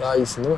Daha iyisin değil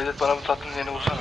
Cevdet bana bu tatlının yerini bulsana.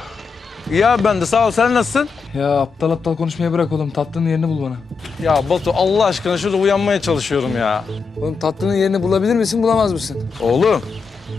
Ya ben de sağ ol. Sen nasılsın? Ya aptal aptal konuşmayı bırak oğlum. Tatlının yerini bul bana. Ya Batu Allah aşkına şurada uyanmaya çalışıyorum ya. Oğlum tatlının yerini bulabilir misin bulamaz mısın? Oğlum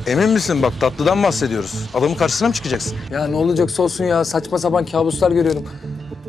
emin misin? Bak tatlıdan bahsediyoruz. Adamın karşısına mı çıkacaksın? Ya ne olacaksa olsun ya. Saçma sapan kabuslar görüyorum.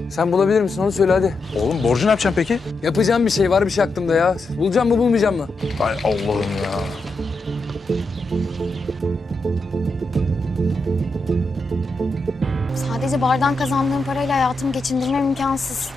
Sen bulabilir misin onu söyle hadi. Oğlum borcu ne yapacaksın peki? Yapacağım bir şey var bir şey aklımda ya. Bulacağım mı bulmayacağım mı? Ay Allah'ım ya. Sadece bardan kazandığım parayla hayatımı geçindirmem imkansız.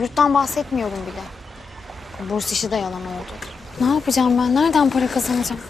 Yurttan bahsetmiyorum bile. Burs işi de yalan oldu. Ne yapacağım ben? Nereden para kazanacağım?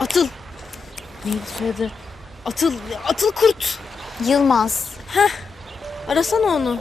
Atıl. Neydi soyadı? Atıl. Atıl Kurt. Yılmaz. Arasana onu.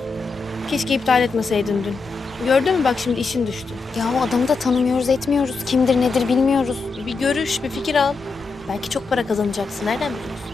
Keşke iptal etmeseydin dün. Gördün mü bak şimdi işin düştü. Ya o adamı da tanımıyoruz, etmiyoruz. Kimdir, nedir bilmiyoruz. Bir görüş, bir fikir al. Belki çok para kazanacaksın. Nereden biliyorsun?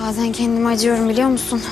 Bazen kendime acıyorum biliyor musun?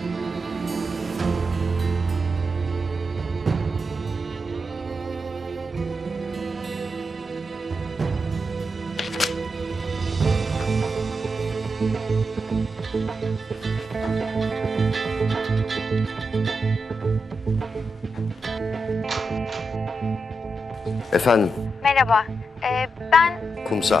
Efendim, Merhaba. Ee, ben... kumsal.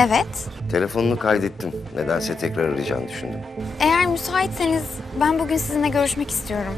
Evet. Telefonunu kaydettim. Nedense tekrar arayacağını düşündüm. Eğer müsaitseniz ben bugün sizinle görüşmek istiyorum.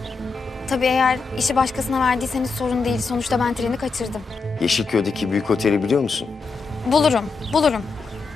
Tabii eğer işi başkasına verdiyseniz sorun değil. Sonuçta ben treni kaçırdım. Yeşilköy'deki büyük oteli biliyor musun? Bulurum, bulurum.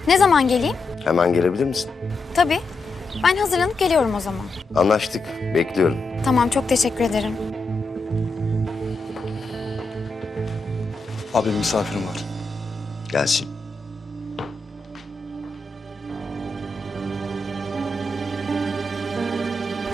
Ne zaman geleyim? Hemen gelebilir misin? Tabii. Ben hazırlanıp geliyorum o zaman. Anlaştık. Bekliyorum. Tamam, çok teşekkür ederim. Abi misafirim var. Gelsin.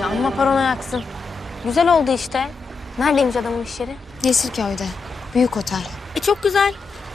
Ya amma parona yaksın. Güzel oldu işte. Neredeymiş adamın iş yeri? Yeşilköy'de. Büyük otel. E çok güzel.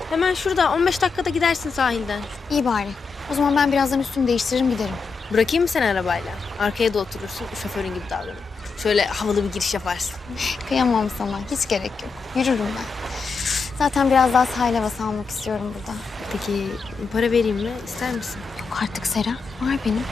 Hemen şurada 15 dakikada gidersin sahilden. İyi bari. O zaman ben birazdan üstümü değiştiririm giderim. Bırakayım mı seni arabayla? Arkaya da oturursun, şoförün gibi davranırım. Şöyle havalı bir giriş yaparsın. Kıyamam sana. Hiç gerek yok. Yürürüm ben. Zaten biraz daha sahil havası almak istiyorum burada. Peki para vereyim mi? İster misin? Yok artık Sera. Var benim.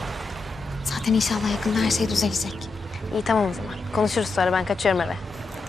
Zaten inşallah yakında her şey düzelecek. İyi tamam o zaman. Konuşuruz sonra ben kaçıyorum eve.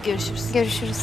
Görüşürüz. Görüşürüz.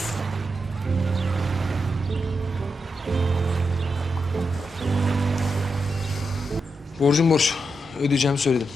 Borcum borç. Ödeyeceğimi söyledim.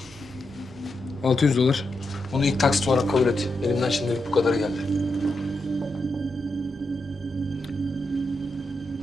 600 dolar. Onu ilk taksit olarak kabul et. Elimden şimdilik bu kadarı geldi.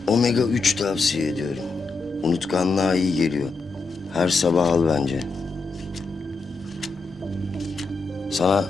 Omega 3 tavsiye ediyorum. Unutkanlığa iyi geliyor. Her sabah al bence. Sana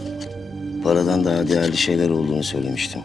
paradan daha değerli şeyler olduğunu söylemiştim.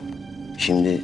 Şimdi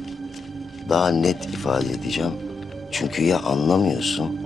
daha net ifade edeceğim. Çünkü ya anlamıyorsun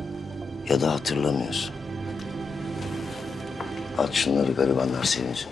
ya da hatırlamıyorsun. At şunları garibanlar sevinsin.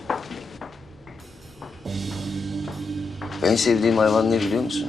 En sevdiğim hayvan ne biliyor musun?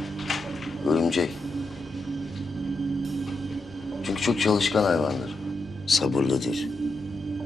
Örümcek. Çünkü çok çalışkan hayvandır. Sabırlıdır.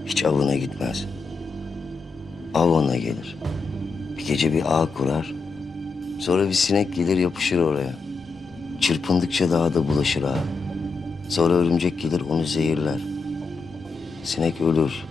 Hiç avına gitmez. Av ona gelir. Bir gece bir ağ kurar. Sonra bir sinek gelir yapışır oraya. Çırpındıkça daha da bulaşır ağa. Sonra örümcek gelir onu zehirler. Sinek ölür.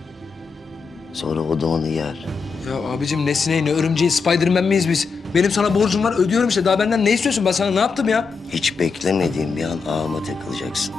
Sonra o da onu yer. Ya abicim ne sineği ne örümceği Spiderman miyiz biz? Benim sana borcum var ödüyorum işte. Daha benden ne istiyorsun? Ben sana ne yaptım ya? Hiç beklemediğim bir an ağıma takılacaksın.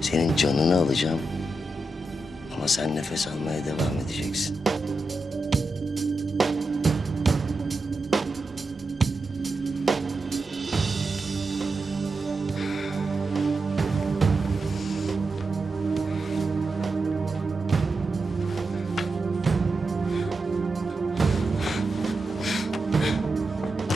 Senin canını alacağım. Ama sen nefes almaya devam edeceksin.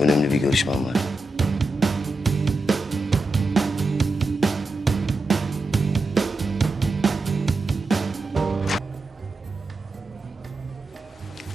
Önemli bir görüşmem var.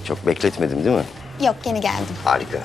Çok bekletmedim değil mi? Yok yeni geldim. Harika.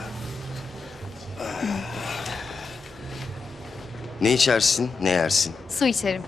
Ne içersin, ne yersin? Su içerim.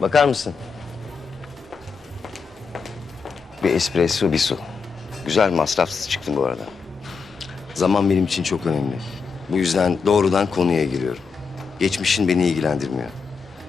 Bakar mısın? Bir espresso, bir su. Güzel masrafsız çıktın bu arada. Zaman benim için çok önemli. Bu yüzden doğrudan konuya giriyorum. Geçmişin beni ilgilendirmiyor.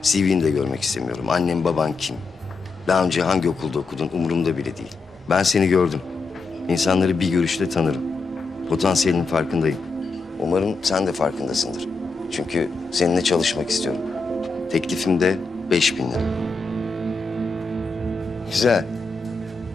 CV'ni de görmek istemiyorum. Annem, baban kim? Daha önce hangi okulda okudun umurumda bile değil. Ben seni gördüm. İnsanları bir görüşte tanırım. Potansiyelinin farkındayım. Umarım sen de farkındasındır. Çünkü seninle çalışmak istiyorum. Teklifim de beş bin lira. Güzel.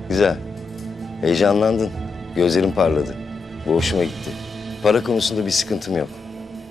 Güzel. Heyecanlandın. Gözlerin parladı. Bu hoşuma gitti. Para konusunda bir sıkıntım yok.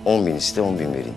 On bin iste on bin vereyim.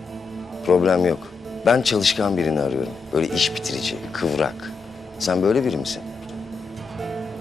Problem yok. Ben çalışkan birini arıyorum. Böyle iş bitirici, kıvrak. Sen böyle biri misin?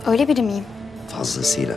Öyle biri miyim? Fazlasıyla.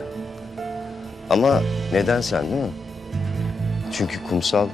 Ama neden sen değil mi? Çünkü kumsal,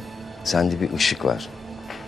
sende bir ışık var.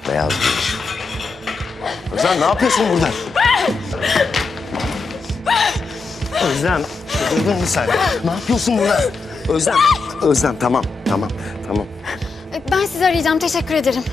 Beyaz bir ışık. Ozan ne yapıyorsun burada? Özlem, durdun bir saniye. Ne yapıyorsun burada? Özlem, Özlem tamam, tamam, tamam. Ben sizi arayacağım. Teşekkür ederim.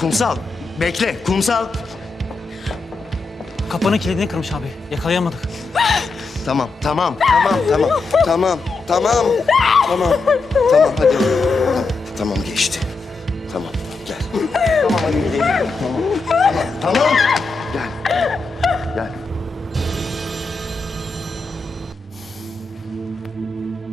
Kumsal, bekle, kumsal. Kapının kilidini kırmış abi. Yakalayamadık. Tamam, tamam, tamam, tamam, tamam, tamam, tamam, tamam, hadi.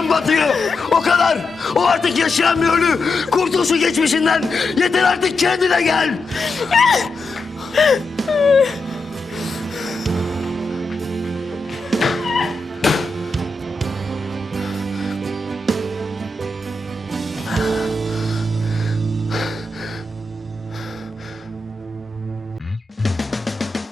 Unutacaksın Batı'yı. O kadar. O artık yaşayan bir ölü. Kurtul geçmişinden. Yeter artık kendine gel.